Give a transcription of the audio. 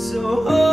So.